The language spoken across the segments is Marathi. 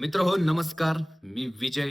मित्र हो नमस्कार. मी विजय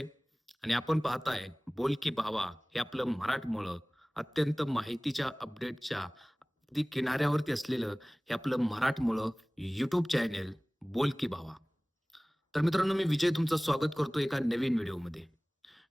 आणि आपण पाहताय बोल की भावा हे आपलं मराठमोळं अत्यंत माहितीच्या अपडेटच्या अगदी किनाऱ्यावरती असलेलं हे आपलं मराठमोळं युट्यूब चॅनेल बोल की भावा. तर मित्रांनो मी विजय तुमचं स्वागत करतो एका नवीन व्हिडिओमध्ये.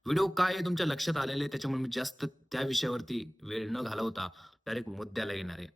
व्हिडिओ काय आहे तुमच्या लक्षात आलेले आहे, त्याच्यामुळे मी जास्त त्या विषयावरती वेळ न घालवता डायरेक्ट मुद्द्याला येणार आहे.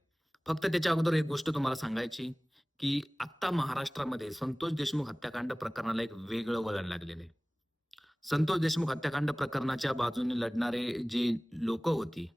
फक्त त्याच्या अगोदर एक गोष्ट तुम्हाला सांगायची की आत्ता महाराष्ट्रामध्ये संतोष देशमुख हत्याकांड प्रकरणाला एक वेगळं वळण लागलेलं आहे. संतोष देशमुख हत्याकांड प्रकरणाच्या बाजूने लढणारे जे लोक होती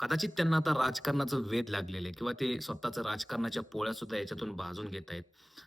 कदाचित त्यांना आता राजकारणाचं वेध लागलेलं आहे किंवा ते स्वतःचं राजकारणाच्या पोळ्या सुद्धा याच्यातून भाजून घेत आहेत.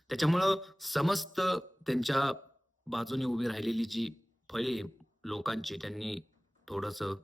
त्याच्यामुळं समस्त त्यांच्या बाजूने उभी राहिलेली जी फळे लोकांची त्यांनी थोडंसं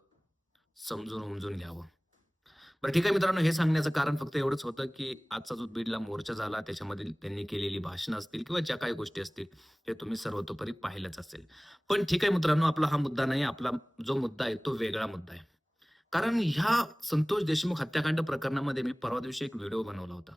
समजून उमजून घ्यावं. बरं ठीक आहे मित्रांनो हे सांगण्याचं कारण फक्त एवढंच होतं की आजचा जो बीडला मोर्चा झाला त्याच्यामध्ये त्यांनी केलेली भाषणं असतील किंवा ज्या काही गोष्टी असतील हे तुम्ही सर्वतोपरी पाहिलंच असेल. पण ठीक आहे मित्रांनो आपला हा मुद्दा नाही आपला जो मुद्दा आहे तो वेगळा मुद्दा आहे. कारण ह्या संतोष देशमुख हत्याकांड प्रकरणामध्ये मी परवा दिवशी एक व्हिडिओ बनवला होता.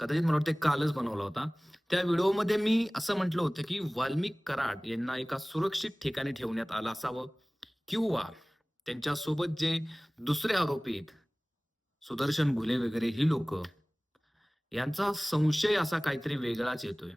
कदाचित मला वाटतं कालच बनवला होता. त्या व्हिडिओमध्ये मी असं म्हटलं होतं की वाल्मिक कराड यांना एका सुरक्षित ठिकाणी ठेवण्यात आलं असावं किंवा त्यांच्यासोबत जे दुसरे आरोपी आहेत सुदर्शन भुले वगैरे ही लोक यांचा संशय असा काहीतरी वेगळाच येतोय.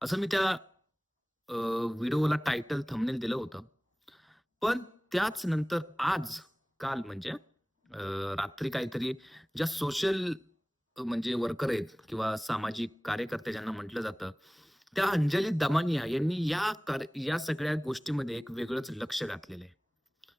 असं मी त्या व्हिडिओला टायटल थंबनेल दिलं होतं. पण त्याच नंतर आज काल म्हणजे रात्री काहीतरी ज्या सोशल म्हणजे वर्कर आहेत किंवा सामाजिक कार्यकर्ते ज्यांना म्हटलं जातं त्या अंजली दमानिया यांनी या कार्य- या सगळ्या गोष्टीमध्ये एक वेगळंच लक्ष घातलेलं आहे.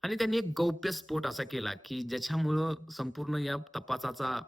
आणि त्यांनी एक गौप्यस्फोट असा केला की ज्याच्यामुळं संपूर्ण या तपासाचा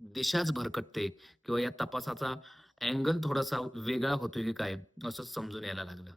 दिशाच भरकटते किंवा या तपासाचा अँगल थोडासा वेगळा होतोय की काय असं समजून यायला लागलं.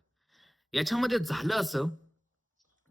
याच्यामध्ये झालं असं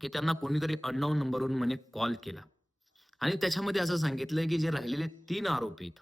की त्यांना कोणीतरी अननाऊन नंबरवरून म्हणे कॉल केला. आणि त्याच्यामध्ये असं सांगितलंय की जे राहिलेले तीन आरोपी आहेत.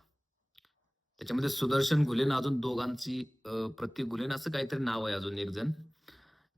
त्याच्यामध्ये सुदर्शन गुलेन अजून दोघांची प्रत्येक प्रतीक गुलेन असं काहीतरी नाव आहे अजून एक जण.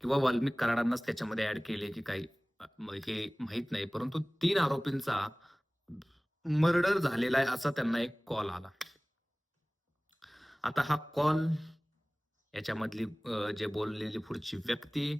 किंवा वाल्मिक कराडांनाच त्याच्यामध्ये ऍड केले की काही. हे माहीत नाही. परंतु तीन आरोपींचा मर्डर झालेला आहे असा त्यांना एक कॉल आला. आता हा कॉल याच्यामधली जे बोललेली पुढची व्यक्ती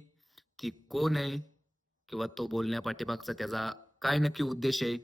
ती कोण आहे? किंवा तो बोलण्या पाठीमागचा त्याचा काय नक्की उद्देश आहे?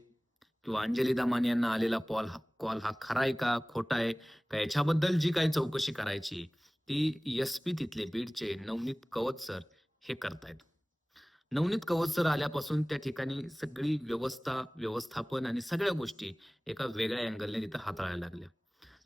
किंवा अंजली दामान यांना आलेला कॉल हा कॉल हा खरा आहे का खोटा आहे? का याच्याबद्दल जी काही चौकशी करायची ती एस पी तिथले बीडचे नवनीत कवच सर हे करतायत. नवनीत कवच सर आल्यापासून त्या ठिकाणी सगळी व्यवस्था व्यवस्थापन आणि सगळ्या गोष्टी एका वेगळ्या अँगलने तिथं हाताळायला लागल्या.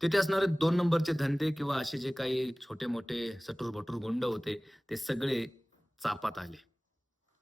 तिथे असणारे दोन नंबरचे धंदे किंवा असे जे काही छोटे मोठे सटूर बटूर गुंड होते ते सगळे चापात आले.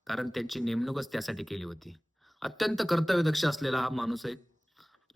कारण त्यांची नेमणूकच त्यासाठी केली होती. अत्यंत कर्तव्यदक्ष असलेला हा माणूस आहे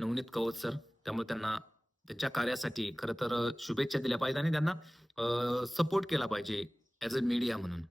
नवनीत कवच सर त्यामुळे त्यांना त्यांच्या कार्यासाठी खरं तर शुभेच्छा दिल्या पाहिजे आणि त्यांना सपोर्ट केला पाहिजे ॲज अ मीडिया म्हणून.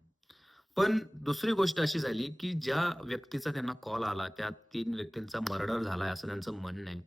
पण दुसरी गोष्ट अशी झाली की ज्या व्यक्तीचा त्यांना कॉल आला त्या तीन व्यक्तींचा मर्डर झालाय असं त्यांचं म्हणणं आहे.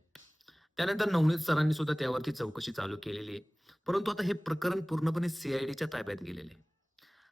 त्यानंतर नवनीत सरांनी सुद्धा त्यावरती चौकशी चालू केलेली आहे. परंतु आता हे प्रकरण पूर्णपणे सीआयडीच्या ताब्यात गेलेले आहे.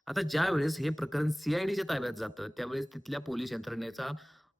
आता ज्या वेळेस हे प्रकरण सीआयडीच्या ताब्यात जातं त्यावेळेस तिथल्या पोलीस यंत्रणेचा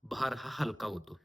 भार हा हलका होतो.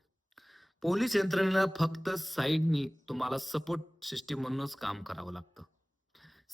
पोलीस यंत्रणेला फक्त साईडनी तुम्हाला सपोर्ट सिस्टीम म्हणूनच काम करावं लागतं.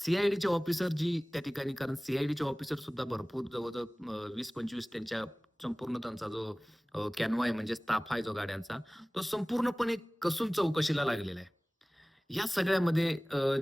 सीआयडीचे ऑफिसर जी त्या ठिकाणी कारण सीआयडीचे ऑफिसर सुद्धा भरपूर जवळजवळ वीस पंचवीस त्यांच्या संपूर्ण त्यांचा जो कॅनवा आहे म्हणजे ताफा आहे जो गाड्यांचा तो संपूर्णपणे कसून चौकशीला लागलेला आहे. या सगळ्यामध्ये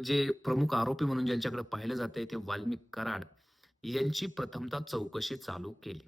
जे प्रमुख आरोपी म्हणून ज्यांच्याकडे पाहिलं जाते ते वाल्मिक कराड यांची प्रथमतः चौकशी चालू केली.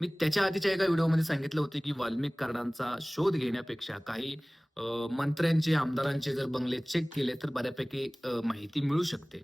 मी त्याच्या आधीच्या एका व्हिडिओमध्ये सांगितलं होते की वाल्मिक कराडांचा शोध घेण्यापेक्षा काही मंत्र्यांचे आमदारांचे जर बंगले चेक केले तर बऱ्यापैकी माहिती मिळू शकते.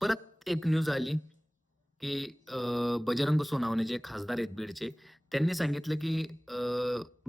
परत एक न्यूज आली की बजरंग सोनावणे जे खासदार आहेत बीडचे त्यांनी सांगितलं की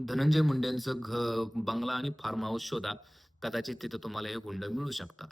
धनंजय मुंडेंचं घ बंगला आणि फार्म हाऊस शोधा. कदाचित तिथं तुम्हाला हे गुंड मिळू शकतात.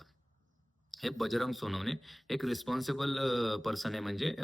हे बजरंग सोनवणे एक रिस्पॉन्सिबल पर्सन आहे म्हणजे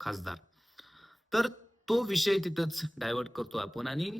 खासदार. तर तो विषय तिथंच डायव्हर्ट करतो आपण आणि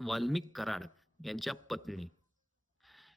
वाल्मिक कराड यांच्या पत्नी.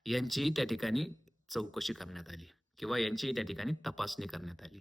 यांचीही त्या ठिकाणी चौकशी करण्यात आली किंवा यांचीही त्या ठिकाणी तपासणी करण्यात आली.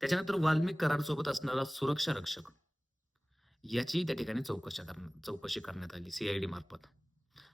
त्याच्यानंतर वाल्मिक करारसोबत असणारा सुरक्षा रक्षक याचीही त्या ठिकाणी चौकशी चौकशी करण्यात आली सीआयडी मार्फत.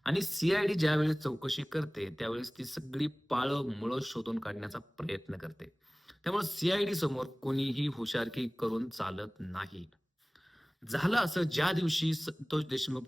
आणि सीआयडी ज्यावेळेस चौकशी करते त्यावेळेस ती सगळी पाळं मुळं शोधून काढण्याचा प्रयत्न करते. त्यामुळे सीआयडी समोर कोणीही हुशारकी करून चालत नाही. झालं असं ज्या दिवशी संतोष देशमुख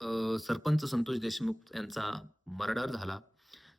सरपंच संतोष देशमुख यांचा मर्डर झाला.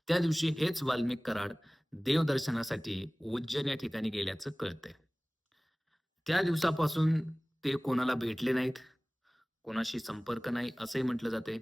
त्या दिवशी हेच वाल्मिक कराड देवदर्शनासाठी उज्जैन या ठिकाणी गेल्याचं कळतंय. त्या दिवसापासून ते कोणाला भेटले नाहीत कोणाशी संपर्क नाही असंही म्हटलं जाते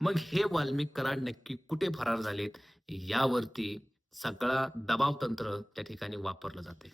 मग हे वाल्मिक कराड नक्की कुठे फरार झालेत यावरती सगळा दबाव तंत्र त्या ठिकाणी वापरलं जाते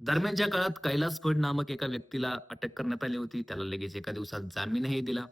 दरम्यानच्या काळात कैलास फड नामक एका व्यक्तीला अटक करण्यात आली होती. त्याला लगेच एका दिवसात जामीनही दिला.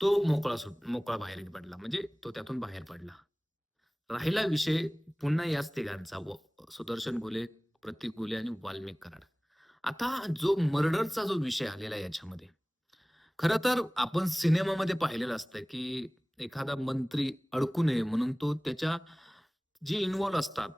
तो मोकळा सुट मोकळा बाहेर पडला. म्हणजे तो त्यातून बाहेर पडला. राहिला विषय पुन्हा याच तिघांचा. सुदर्शन गोले प्रतीक गुले आणि वाल्मिक कराड. आता जो मर्डरचा जो विषय आलेला याच्यामध्ये. खर तर आपण सिनेमामध्ये पाहिलेलं असतं की एखादा मंत्री अडकू नये म्हणून तो त्याच्या जे इन्व्हॉल्व असतात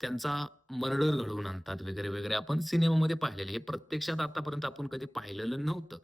त्यांचा मर्डर घडवून आणतात वगैरे वगैरे आपण सिनेमामध्ये पाहिलेले हे प्रत्यक्षात आतापर्यंत आपण कधी पाहिलेलं नव्हतं.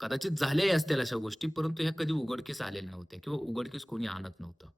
कदाचित झाल्याही असतील अशा गोष्टी परंतु ह्या कधी उघडकीस आलेल्या नव्हत्या किंवा उघडकीस कोणी आणत नव्हतं.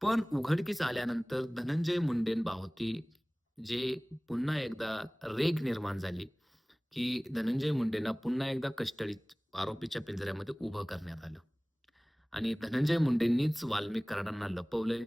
पण उघडकीस आल्यानंतर धनंजय मुंडेंबाबती जे पुन्हा एकदा रेग निर्माण झाली की धनंजय मुंडेंना पुन्हा एकदा कस्टडी आरोपीच्या पिंजऱ्यामध्ये उभं करण्यात आलं. आणि धनंजय मुंडेंनीच वाल्मिक कराडांना लपवलंय.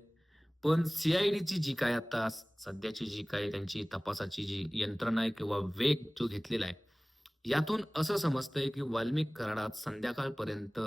पण सीआयडीची जी काय आता सध्याची जी काय त्यांची तपासाची जी यंत्रणा आहे किंवा वेग जो घेतलेला आहे यातून असं समजतंय की वाल्मिक कराडात संध्याकाळपर्यंत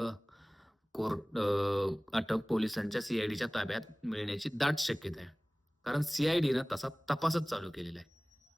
कोर्ट अटक पोलिसांच्या सीआयडीच्या ताब्यात मिळण्याची दाट शक्यता आहे. कारण सीआयडीनं तसा तपासच चालू केलेला आहे.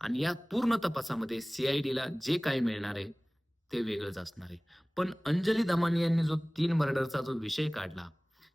आणि या पूर्ण तपासामध्ये सीआयडीला जे काय मिळणार आहे ते वेगळंच असणार आहे. पण अंजली दमानी यांनी जो तीन मर्डरचा जो विषय काढला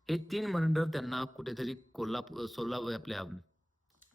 हे तीन मर्डर त्यांना कुठेतरी कोल्हापूर सोलापूर आपल्या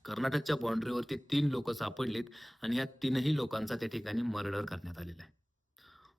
कर्नाटकच्या बाउंड्रीवरती तीन लोक सापडलेत आणि या तीनही लोकांचा त्या ठिकाणी मर्डर करण्यात आलेला आहे.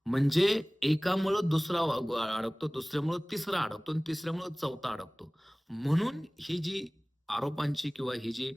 म्हणजे एकामुळं दुसरा वा- अडकतो दुसऱ्यामुळं तिसरा अडकतो आणि तिसऱ्यामुळं चौथा अडकतो. म्हणून ही जी आरोपांची किंवा ही जी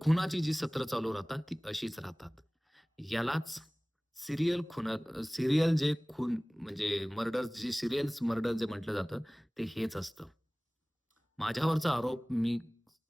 खुनाची जी सत्र चालू राहतात ती अशीच राहतात. यालाच सिरियल खुना सिरियल जे खून म्हणजे मर्डर जे सिरियल्स मर्डर जे म्हटलं जातं ते हेच असतं. माझ्यावरचा आरोप मी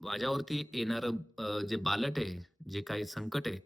माझ्यावरती येणारं जे बालट आहे जे काही संकट आहे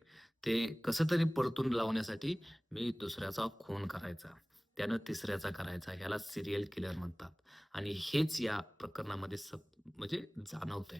ते कसं तरी परतून लावण्यासाठी मी दुसऱ्याचा खून करायचा. त्यानं तिसऱ्याचा करायचा ह्याला सिरियल किलर म्हणतात. आणि हेच या प्रकरणामध्ये सब म्हणजे जाणवतंय.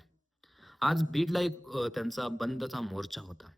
आज बीडला एक त्यांचा बंदचा मोर्चा होता.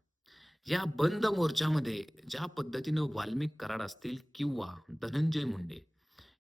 या बंद मोर्चामध्ये ज्या पद्धतीनं वाल्मिक कराड असतील किंवा धनंजय मुंडे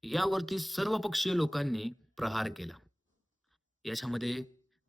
यावरती सर्वपक्षीय लोकांनी प्रहार केला. याच्यामध्ये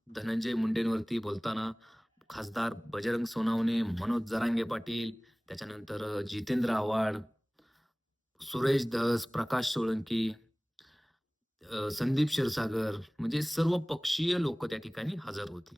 धनंजय मुंडेंवरती बोलताना खासदार बजरंग सोनावणे मनोज जरांगे पाटील त्याच्यानंतर जितेंद्र आव्हाड सुरेश धस प्रकाश सोळंकी संदीप क्षीरसागर म्हणजे सर्व पक्षीय लोक त्या ठिकाणी हजर होती.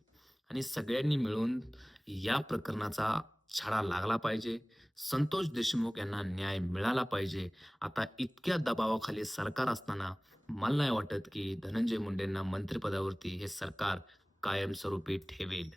आणि सगळ्यांनी मिळून या प्रकरणाचा छडा लागला पाहिजे. संतोष देशमुख यांना न्याय मिळाला पाहिजे. आता इतक्या दबावाखाली सरकार असताना मला नाही वाटत की धनंजय मुंडेंना मंत्रिपदावरती हे सरकार कायमस्वरूपी ठेवेल.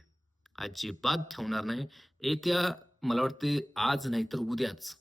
अजिबात ठेवणार नाही. येत्या मला वाटते आज नाही तर उद्याच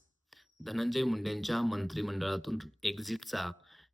धनंजय मुंडेंच्या मंत्रिमंडळातून एक्झिटचा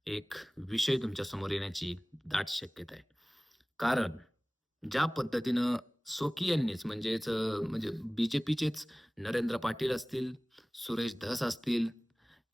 एक विषय तुमच्यासमोर येण्याची दाट शक्यता आहे. कारण ज्या पद्धतीनं स्वकीयांनीच म्हणजेच म्हणजे बी जे पीचेच नरेंद्र पाटील असतील सुरेश धस असतील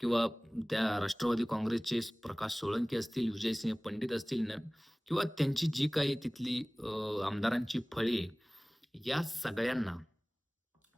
किंवा त्या राष्ट्रवादी काँग्रेसचे प्रकाश सोळंकी असतील विजयसिंह पंडित असतील न किंवा त्यांची जी काही तिथली आमदारांची फळी या सगळ्यांना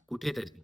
कुठेतरी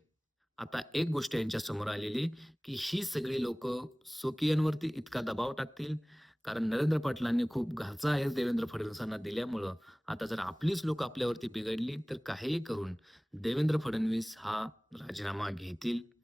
आता एक गोष्ट यांच्या समोर आलेली की ही सगळी लोक स्वकीयांवरती इतका दबाव टाकतील कारण नरेंद्र पाटलांनी खूप घरचा आहे देवेंद्र फडणवीसांना दिल्यामुळं आता जर आपलीच लोक आपल्यावरती बिघडली तर काहीही करून देवेंद्र फडणवीस हा राजीनामा घेतील.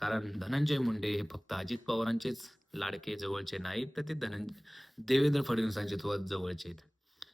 कारण धनंजय मुंडे हे फक्त अजित पवारांचेच लाडके जवळचे नाहीत तर ते धनंजय देवेंद्र फडणवीसांचे थोडं जवळचे आहेत.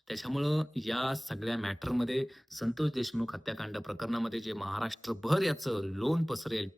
त्याच्यामुळं या सगळ्या मॅटरमध्ये संतोष देशमुख हत्याकांड प्रकरणामध्ये जे महाराष्ट्रभर याचं लोन पसरेल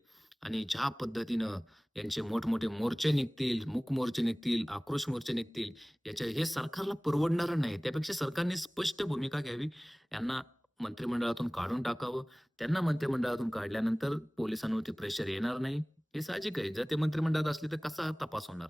आणि ज्या पद्धतीनं यांचे मोठमोठे मोर्चे निघतील मूक मोर्चे निघतील आक्रोश मोर्चे निघतील याच्या हे सरकारला परवडणारं नाही. त्यापेक्षा सरकारने स्पष्ट भूमिका घ्यावी यांना मंत्रिमंडळातून काढून टाकावं. त्यांना मंत्रिमंडळातून काढल्यानंतर पोलिसांवरती प्रेशर येणार नाही. हे साहजिक आहे. जर ते मंत्रिमंडळात असले तर कसा तपास होणार?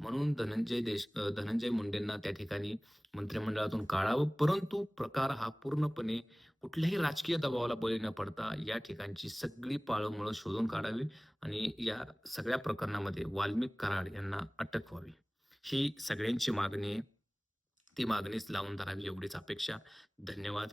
म्हणून धनंजय देश धनंजय मुंडेंना त्या ठिकाणी मंत्रिमंडळातून काढावं. परंतु प्रकार हा पूर्णपणे कुठल्याही राजकीय दबावाला बळी न पडता या ठिकाणची सगळी पाळंमुळं शोधून काढावी आणि या सगळ्या प्रकरणामध्ये वाल्मिक कराड यांना अटक व्हावी. ही सगळ्यांची मागणी आहे. ती मागणीच लावून धरावी एवढीच अपेक्षा. धन्यवाद.